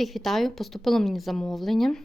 Всіх вітаю! Поступило мені замовлення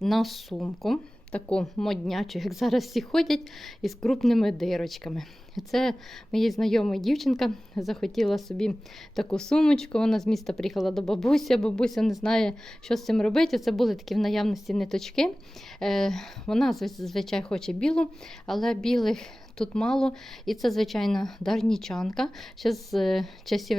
на сумку, таку моднячу, як зараз всі ходять, із крупними дирочками. Це моїй знайомої дівчинка захотіла собі таку сумочку. Вона з міста приїхала до бабусі, бабуся не знає, що з цим робити. Це були такі в наявності ниточки. Е, Вона зазвичай хоче білу, але білих тут мало. І це звичайна дарнічанка. Ще з е, часів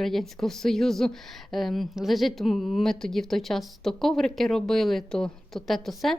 Радянського Союзу ем, лежить. Ми тоді в той час то коврики робили, то, то те, то се.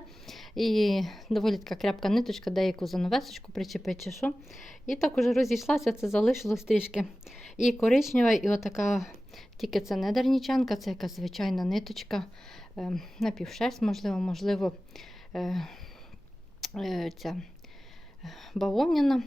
І доволі така крепка ниточка, деяку занавесочку причепить чи що. І так уже розійшлася, це залишилось трішки. І коричнева, і отака, тільки це не дарнічанка, це якась звичайна ниточка, е, напівшерсть, можливо, можливо, е, е, ця бавовняна.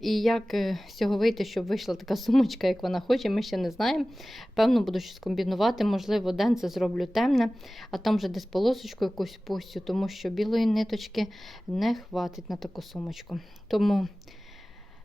І як е, з цього вийти, щоб вийшла така сумочка, як вона хоче, ми ще не знаємо. Певно, буду щось комбінувати. Можливо, день це зроблю темне, а там вже десь полосочку якусь пустю, тому що білої ниточки не хватить на таку сумочку. Тому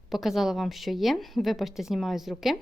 показала вам, що є. Вибачте, знімаю з руки.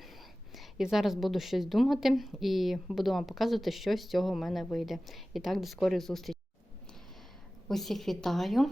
І зараз буду щось думати і буду вам показувати, що з цього в мене вийде. І так, до скорих зустрічей. Усіх вітаю.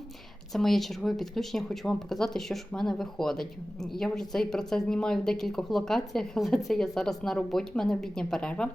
Це моє чергове підключення. Хочу вам показати, що ж в мене виходить. Я вже цей процес знімаю в декількох локаціях, але це я зараз на роботі. в мене обідня перерва.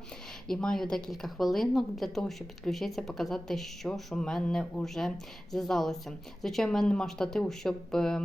І маю декілька хвилинок для того, щоб підключитися, показати, що ж у мене вже зв'язалося. Звичайно, в мене немає штативу, щоб. е,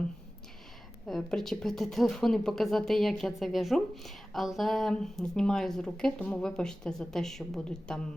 е, Причепити телефон і показати, як я це в'яжу, але знімаю з руки, тому вибачте за те, що будуть там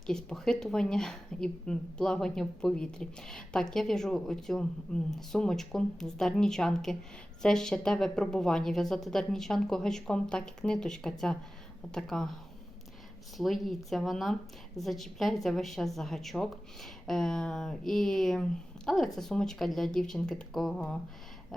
якісь похитування і плавання в повітрі. Так, я в'яжу оцю сумочку з дарнічанки. Це ще те випробування. В'язати дарнічанку гачком, так як ниточка ця така слоїться вона, зачіпляється весь час за гачок. Е, і... Але це сумочка для дівчинки такого. Е,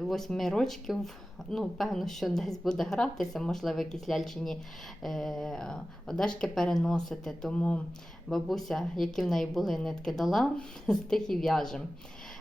Восьми рочків, ну, певно, що десь буде гратися, можливо, якісь ляльчині е, одежки переносити. Тому бабуся, які в неї були нитки, дала, з тих і в'яжемо.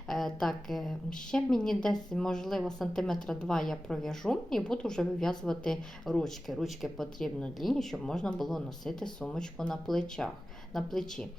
Е, так, е, ще мені десь, можливо, сантиметра два я пров'яжу і буду вже вив'язувати ручки. Ручки потрібно длінні, щоб можна було носити сумочку на плечах, на плечі.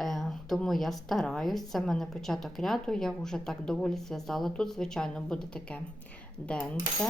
Е, Тому я стараюсь, це в мене початок ряду, я вже так доволі зв'язала. Тут, звичайно, буде таке денце.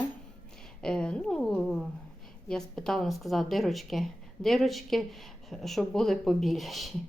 Е, Ну, Я спитала, вона сказала, дирочки, дирочки, щоб були побільші.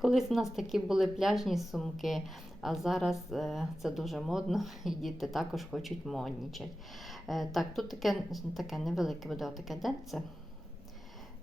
Колись у нас такі були пляжні сумки, а зараз е, це дуже модно, і діти також хочуть моднічать. Е, Так, тут таке, таке невелике буде таке денце.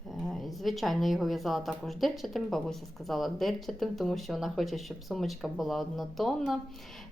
Е, Звичайно, його в'язала також дирчатим. Бабуся сказала дирчатим, тому що вона хоче, щоб сумочка була однотонна,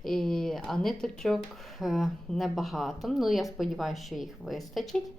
і, а ниточок е, небагато. Ну, я сподіваюся, що їх вистачить.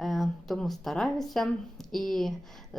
Е, Тому стараюся і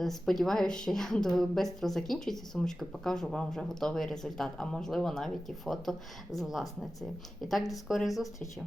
сподіваюся, що я швидко закінчу цю сумочку і покажу вам вже готовий результат, а можливо навіть і фото з власницею. І так, до скорих зустрічей!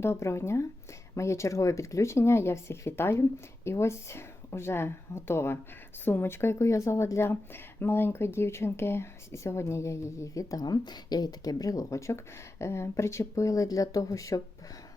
Доброго дня! Моє чергове підключення. Я всіх вітаю. І ось вже готова сумочка, яку я взяла для маленької дівчинки. Сьогодні я її віддам. Я їй такий брелочок е, причепили для того, щоб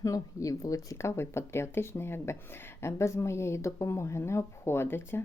ну, їй було цікаво і патріотично, якби Е, без моєї допомоги не обходиться.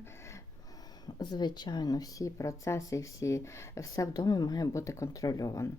Звичайно, всі процеси, всі, все в домі має бути контрольовано.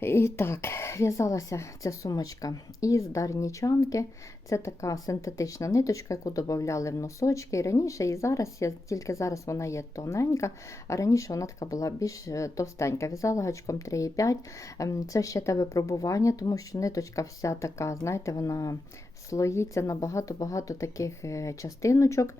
І так, в'язалася ця сумочка із дарнічанки. Це така синтетична ниточка, яку додавали в носочки. І раніше і зараз, тільки зараз вона є тоненька, а раніше вона така була більш е, товстенька. В'язала гачком 3,5. Ем, Це ще те випробування, тому що ниточка вся така, знаєте, вона слоїться на багато-багато таких е, частиночок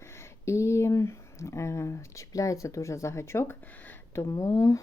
і е, чіпляється дуже за гачок, тому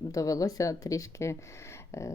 довелося трішки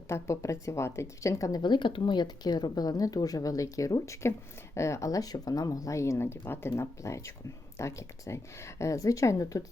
так попрацювати. Дівчинка невелика, тому я такі робила не дуже великі ручки, е, але щоб вона могла її надівати на плечку. Так як цей. Е, Звичайно, тут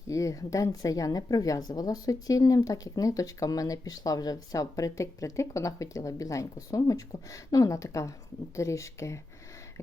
денце я не пров'язувала суцільним, так як ниточка в мене пішла вже вся притик-притик, вона хотіла біленьку сумочку. Ну, Вона така трішки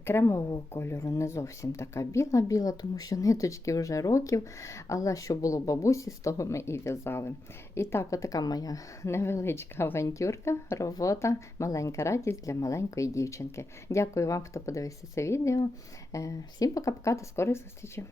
кремового кольору, не зовсім така біла-біла, тому що ниточки вже років, але що було бабусі, з того ми і в'язали. І так, отака моя невеличка авантюрка, робота, маленька радість для маленької дівчинки. Дякую вам, хто подивився це відео. Е, Всім пока-пока, до скорих зустрічей!